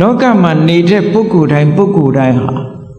လောကမှာနေတဲ့ပုဂ္ဂိုလ်တိုင်းပုဂ္ဂိုလ်တိုင်းဟာ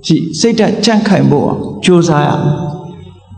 ရှိစိတ်ဓာတ်ကြန့်ခိုင်ဖို့အောင်ကြိုးစားရမယ်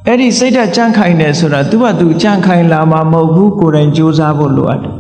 အဲ့ဒီစိတ်ဓာတ်ကြန့်ခိုင်တယ်ဆိုတာသူ့ဘာသူကြန့်ခိုင်လာမှာမဟုတ်ဘူးကိုယ်တိုင်ကြိုးစားဖို့လိုအပ်တယ်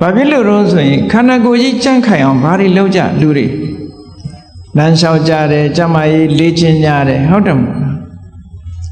ဘာဖြစ်လို့လဲဆိုရင်ခန္ဓာကိုယ်ကြီးကြန့်ခိုင်အောင်ဘာတွေလုပ်ကြလူတွေလမ်းလျှောက်ကြတယ်ကြမ်းမာရေးလေ့ကျင့်ကြတယ်ဟုတ်တယ်မဟုတ်လား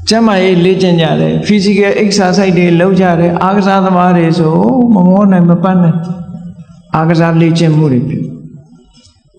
ကျမ်းမာရေးလေ့ကျင့်ကြတယ် physical exercise တွေလုပ်ကြတယ်အားကစားသမားတွေဆိုမမောနိုင်မပန်းနိုင် အားကစားလေ့ကျင့်မှုတွေပြု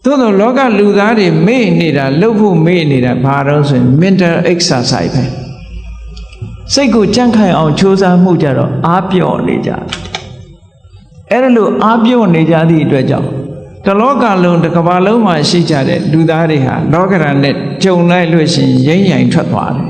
သို့သောလောကလူသားတွေမေ့နေတာလှုပ်ဖို့မေ့နေတာဘာတော့ဆိုရင် mental exercise ပဲစိတ်ကိုကြန့်ခိုင်အောင်ကြိုးစားမှုကြတော့အားပြော့နေကြတယ်အဲ့ဒါလို့အားပြော့နေကြသည့်အတွက်ကြောင့်တလောကလုံးတစ်ကမ္ဘာလုံးမှာရှိကြတဲ့လူသားတွေဟာလောကရန်နဲ့ကြုံလိုက်လို့ရှိရင်ရိမ့်ရိုင်ထွက်သွားတယ်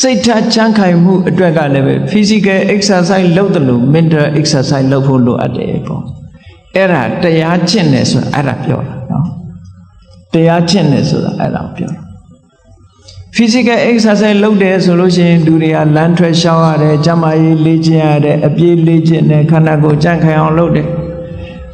စိတ်ဓာတ်ချမ်းခိုင်မှုအတွက်ကလည်းပဲ physical exercise လုပ်တယ်လို့ mental exercise လုပ်ဖို့လိုအပ်တယ်ပေါ့ အဲ့ဒါတရားကျင့်တယ်ဆိုတာအဲ့ဒါပြောတာနော်တရားကျင့်တယ်ဆိုတာအဲ့ဒါကိုပြောတာ physical exercise လုပ်တယ်ဆိုလို့ရှိရင်လူတွေကလမ်းထွက်ရှောင်းရတယ်ကျန်းမာရေးလေ့ကျင့်ရတယ်အပြေးလေ့ကျင့်တယ်ခန္ဓာကိုယ်ကြန့်ခိုင်အောင်လုပ်တယ်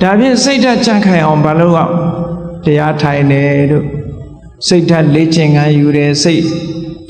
ဒါဖြင့်စိတ်ဓာတ်ကြန့်ခိုင်အောင်မလုပ်အောင်တရားထိုင်တယ်တို့စိတ်ဓာတ်လေ့ကျင့်ခန်းယူတယ်စိတ်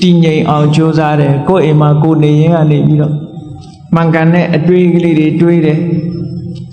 တည်ငြိမ်အောင်ကြိုးစားတယ်ကိုယ်အိမ်မှာကိုယ်နေရင်ကနေပြီးတော့မှန်ကန်တဲ့အတွေးကလေးတွေတွေးတယ်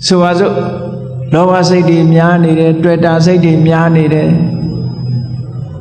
ဆိုပါစို့ လောဘစိတ်တွေများနေတယ်တွေ့တာစိတ်တွေများနေတယ်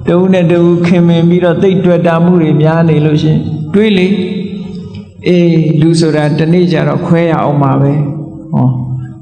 တဦးနဲ့တဦးခင်မင်ပြီးတော့တိတ်တွေ့တာမှုတွေများနေလို့ရှင်တွေးလေအေးလူဆိုတာတနေ့ကျတော့ခွဲရအောင်ပါပဲဟော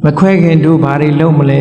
မခွဲခင်တို့ဘာတွေလုပ်မလဲ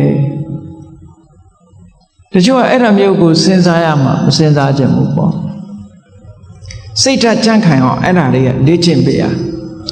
တချို့ကအဲ့ဒါမျိုးကိုစဉ်းစားရမှာမစဉ်းစားကြဘူးပေါ့စိတ်ဓာတ်ကြန့်ခိုင်အောင်အဲ့ဒါတွေကလေ့ကျင့်ပေးရ